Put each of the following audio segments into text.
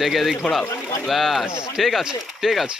দেখে এদিক ঘোরাও। ব্যাস, ঠিক আছে ঠিক আছে।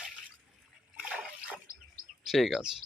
ঠিক আছে।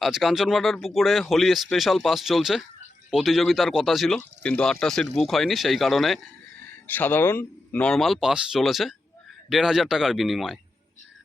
আজ কাঞ্চনমাটার পুকুরে হোলি স্পেশাল পাস চলছে। প্রতিযোগিতার কথা ছিল, কিন্তু আটটা সিট বুক হয়নি, সেই কারণে সাধারণ নর্মাল পাস চলেছে। দেড় হাজার টাকার বিনিময়ে।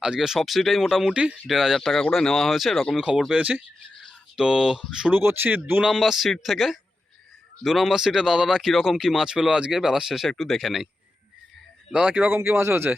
আজকে সব সিটেই মোটামুটি দেড় হাজার টাকা করে নেওয়া হয়েছে এরকমই খবর পেয়েছি। তো শুরু করছি দু নম্বর সিট থেকে। দু নম্বর সিটে দাদারা কীরকম কী মাছ পেল আজকে বেলার শেষে একটু দেখে নেই। দাদা কীরকম কী মাছ হয়েছে?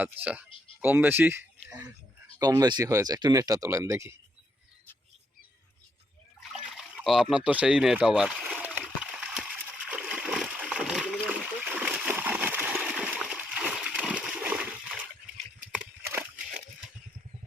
আচ্ছা কম বেশি? কম বেশি হয়েছে একটু নেটটা তোলেন দেখি। ও আপনার তো সেই নেট আবার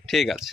ঠিক আছে।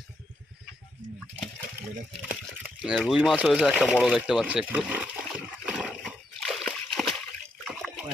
রুই মাছ হয়েছে একটা বড় দেখতে পাচ্ছি একটু।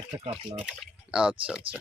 একটা কাতলা আচ্ছা আচ্ছা।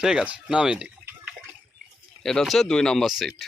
ঠিক আছে নামিয়ে দিই। এটা হচ্ছে দুই নাম্বার সিট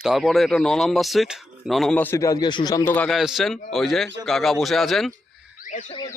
তারপরে এটা ন নাম্বার সিট ন নাম্বার সিটে আজকে সুশান্ত কাকা এসছেন ওই যে কাকা বসে আছেন।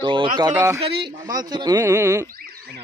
তো কাকা হুম হুম হুম।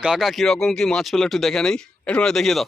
কাকা কীরকম কি মাছ পেল একটু দেখে নেই? একটু মানে দেখিয়ে দাও।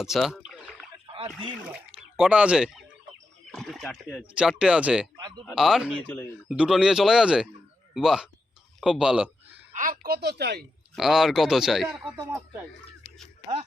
আচ্ছা। কটা আছে? চারটে আছে। আর দুটো নিয়ে চলে গেছে। বাহ খুব ভালো। আর কত চাই? আর কত চাই? আর কত মাছ চাই? হ্যাঁ?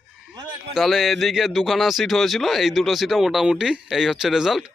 তাহলে এদিকে দুখানা সিট হয়েছিল এই দুটো সিটে মোটামুটি এই হচ্ছে রেজাল্ট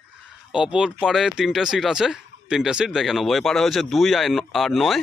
অপর পারে তিনটে সিট আছে তিনটে সিট দেখে নেব। এপারে হয়েছে দুই আর আর নয়।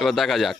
এবার দেখা যাক।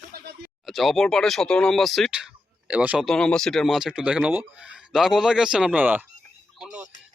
আচ্ছা অপর পারে সতেরো নম্বর সিট এবার সতেরো নম্বর সিটের মাছ একটু দেখে নেব। দাদা কোথায় গেছেন আপনারা?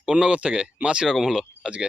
কন্যাগর থেকে। মাছ কীরকম হলো আজকে?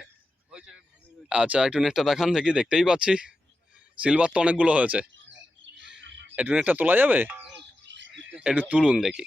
আচ্ছা একটু নেটটা দেখান দেখি, দেখতেই পাচ্ছি। সিলভার তো অনেকগুলো হয়েছে। একটু নেটটা তোলা যাবে? একটু তুলুন দেখি।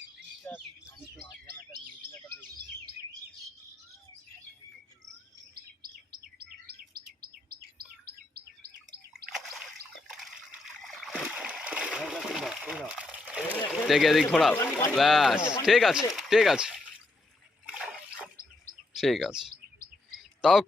দেখে এদিক ঘোরাও ব্যাস ঠিক আছে ঠিক আছে ঠিক আছে তাও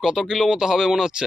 কত কিলো মতো হবে মনে হচ্ছে?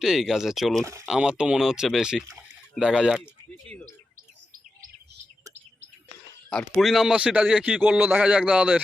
ঠিক আছে চলুন। আমার তো মনে হচ্ছে বেশি। দেখা যাক। আর কুড়ি নাম্বার সিট আজকে কি করল? দেখা যাক দাদাদের।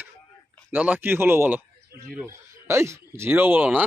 দাদা কি হলো বলো? জিরো। এই জিরো বলো না।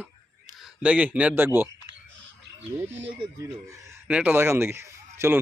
দেখি নেট দেখব। নেটটা দেখান দেখি। চলুন।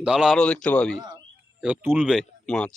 দাঁড়া, আরও দেখতে পাবি। এবার তুলবে মাছ।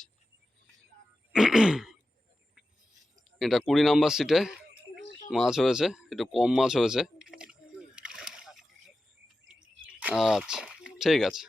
এটা কুড়ি নাম্বার সিটে মাছ হয়েছে। একটু কম মাছ হয়েছে। আচ্ছা ঠিক আছে।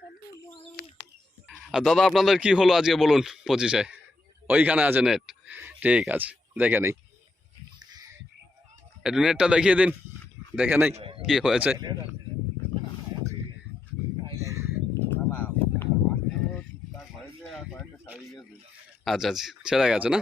আর দাদা, আপনাদের কি হলো আজকে বলুন পঁচিশে? ওইখানে আছে নেট ঠিক আছে, দেখে নেই। একটু নেটটা দেখিয়ে দিন, দেখে নেই কি হয়েছে। আচ্ছা আচ্ছা ছেড়ে গেছে না?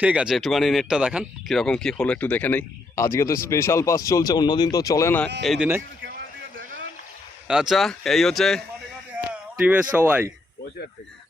ঠিক আছে, একটুখানি নেটটা দেখান, কীরকম কি হলো একটু দেখে নেই। আজকে তো স্পেশাল পাস চলছে, অন্যদিন তো চলে না এই দিনে। আচ্ছা এই হচ্ছে টিমের সবাই।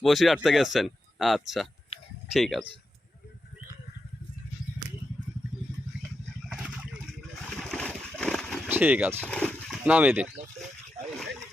বসিরহাট থেকে। এসছেন? আচ্ছা ঠিক আছে। ঠিক আছে, নামিয়ে দিন।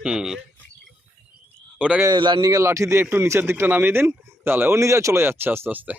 হুম। ওটাকে ল্যান্ডিংয়ের লাঠি দিয়ে একটু নিচের দিকটা নামিয়ে দিন, তাহলে ও নিজে চলে যাচ্ছে আস্তে আস্তে।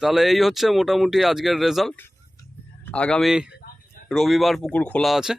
তাহলে এই হচ্ছে মোটামুটি আজকের রেজাল্ট আগামী রবিবার পুকুর খোলা আছে,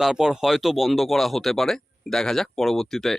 তারপর হয়তো বন্ধ করা হতে পারে, দেখা যাক পরবর্তীতে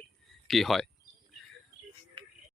কি হয়।